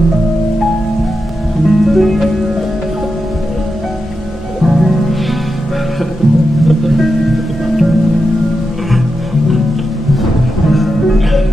Oh,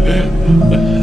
I pull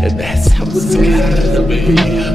And that's how it's gotta be.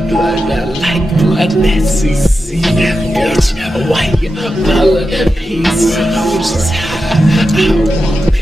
Blood, like blood, that's easy. You pull a? I'm just high. I want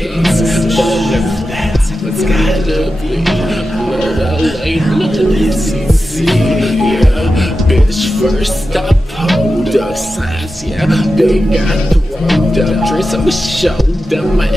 first I pulled up signs. Yeah, they got thrown up. Drinks on my shoulder, my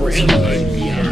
ring. Yeah,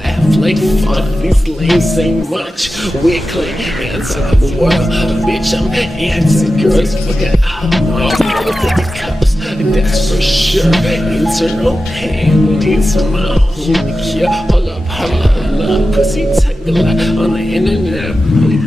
laugh like fuck. These lames ain't much. We're clean hands on the world. Bitch, I'm anti girls. Fucking all the cups. And that's for sure. Internal pain needs my homie cure. Hold up, hold up, hold up. Pussy take a lot on the internet.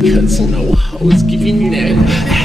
Because no hoes you neck.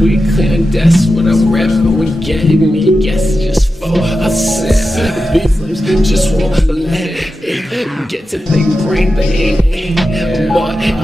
We clear, that's what I'm rapping. We get me, guess just for a set. These lips just won't let it get to think brain. But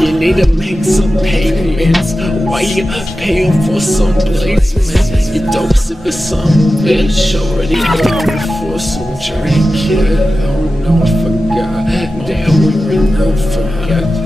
you need to make some payments. Why you paying for some placements? You dope sipping some bitch already going for some drink. Yeah, oh no, I forgot. Damn, we never forgot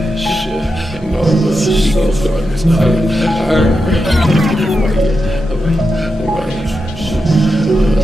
that shit. No, but she go for it.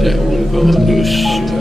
Damn, gonna do shit.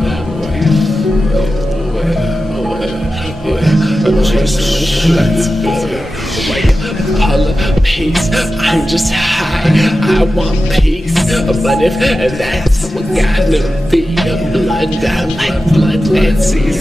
Peace, I'm just high. I want peace, but if that's what gotta be, blood, I like blood, that's easy.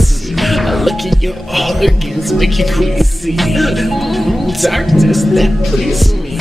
At your organs, make you. Mm, darkness that please me.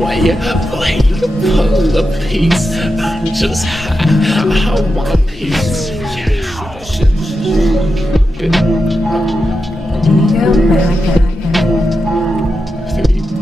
Why you, why you pull a piece? I'm just high. I want peace.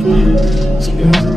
First